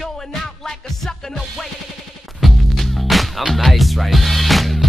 going out like a sucker, no way. I'm nice right now.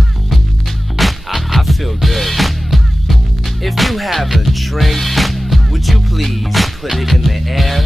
I, I feel good. If you have a drink, would you please put it in the air?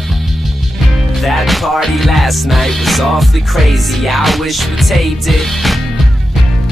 That party last night was awfully crazy. I wish we taped it.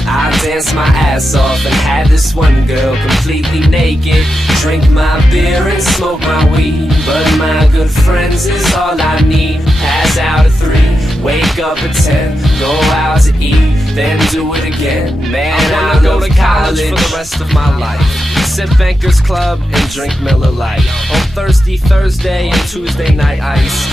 I danced my ass off and had this one girl completely naked. Drink my beer and smoke my weed. But my good friends is all I need. Pass out at three, wake up at ten, go out to eat, then do it again. Man, I, wanna go to college for the rest of my life. Sip Bankers Club and drink Miller Lite. On Thursday, Thursday, and Tuesday night ice.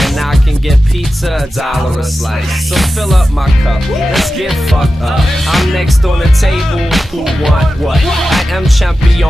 And I can get pizza, a dollar a slice. So fill up my cup, let's get fucked up. I'm next on the table, who want what? I am champion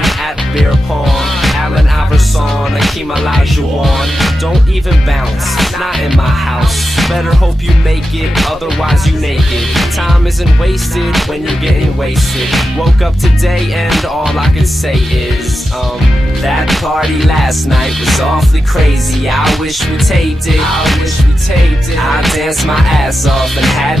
at beer pong. Allen Iverson, Hakeem Olajuwon. Don't even bounce, not in my house. Better hope you make it, otherwise you naked. Time isn't wasted when you're getting wasted. Woke up today and all I can say is, um, that party last night was awfully crazy. I wish we taped it. I wish we taped it. I danced my ass off and had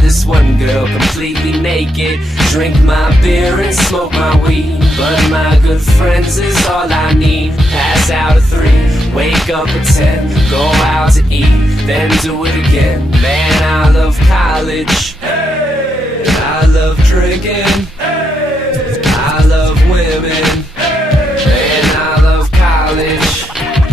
this one girl completely naked. Drink my beer and smoke my weed. But my good friends is all I need. Pass out at three, wake up at ten, go out to eat, then do it again. Man, I love college. I love drinking. I love women. And I love college.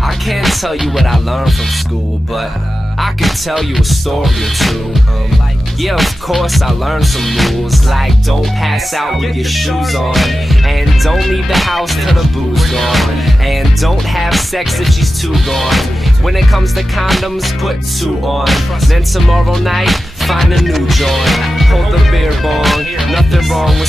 I can't tell you what I learned from school, but I can tell you a story or two. Um, yeah, of course I learned some rules, like don't pass out with your shoes on, and don't leave the house till the booze gone, and don't have sex if she's too gone. When it comes to condoms, put two on. Then tomorrow night, find a new joint. Hold the beer bong, nothing wrong with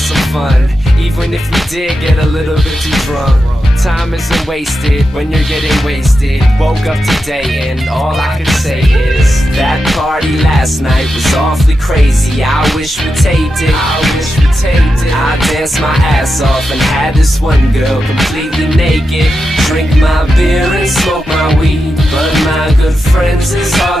some fun. Even if you did get a little bit too drunk. Time isn't wasted when you're getting wasted. Woke up today and all I can say is that party last night was awfully crazy. I wish we taped it. I wish we taped it. I danced my ass off and had this one girl completely naked. Drink my beer and smoke my weed. But my good friends is all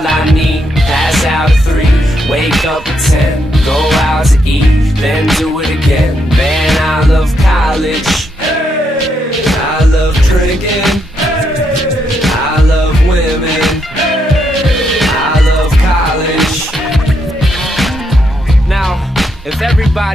I need. Pass out at three, wake up at ten, go out to eat, then do it again.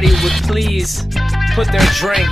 Everybody would please put their drink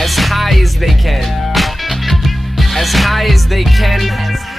as high as they can, as high as they can,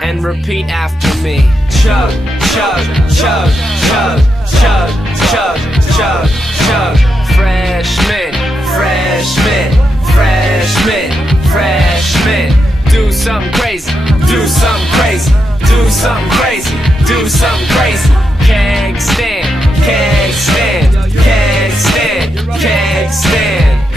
and repeat after me. Chug, chug, chug, chug, chug, chug, chug, chug. Freshman, freshman, freshman, freshman. Do something crazy, do something crazy, do something crazy, do something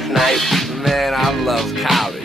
last night, man, I love college.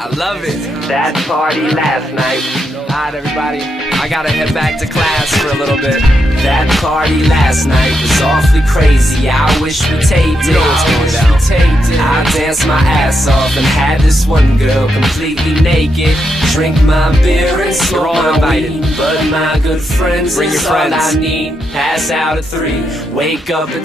I love it. That party last night. Alright, everybody. I gotta head back to class for a little bit. That party last night was awfully crazy. I wish we taped it. know what's I going down. taped it. I danced my ass off and had this one girl completely naked. Drink my beer and smoke You're all my invited. weed. But my good friends Bring your all. I need. Pass out at three, wake up at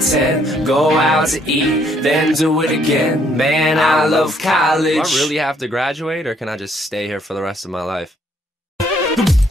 ten, go out to eat, then do it again. Man, I love college. Do I really have to graduate, or can I just stay here for the rest of my life? I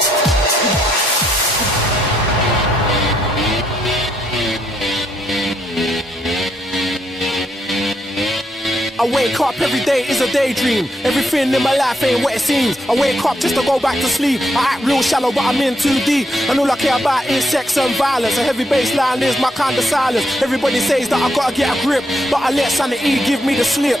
wake up every day is a daydream. Everything in my life ain't what it seems. I wake up just to go back to sleep. I act real shallow, but I'm in too deep. And all I care about is sex and violence. A heavy bass line is my kind of silence. Everybody says that I gotta get a grip, but I let sanity give me the slip.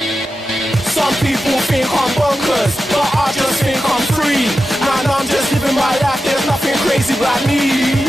Some people think I'm bonkers, but I just think I'm free. Man, I'm just living my life, there's nothing crazy about me.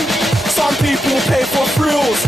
Some people pay for thrills,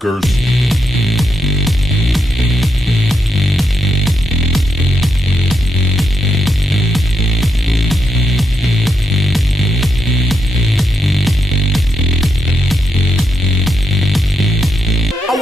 I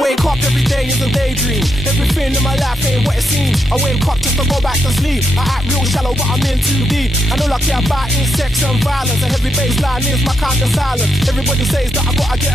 wake up every day is a daydream. Everything in my life ain't what it seems. I wake up just to go back to sleep. I act real shallow, but I'm in too deep. And all I care about sex and violence. A heavy bass line is my kind of silence. Everybody says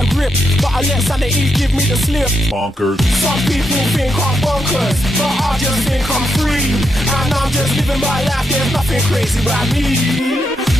that I gotta get a grip, but I let sanity give me the slip. Bonkers. Some people think I'm bonkers, but I just think I'm free. And I'm just living my life, there's nothing crazy about me.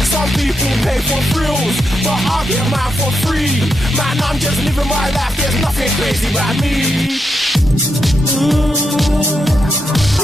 Some people pay for thrills, but I get mine for free. Man, I'm just living my life, there's nothing crazy about me. Mm.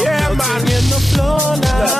Yeah, man. in the floor now.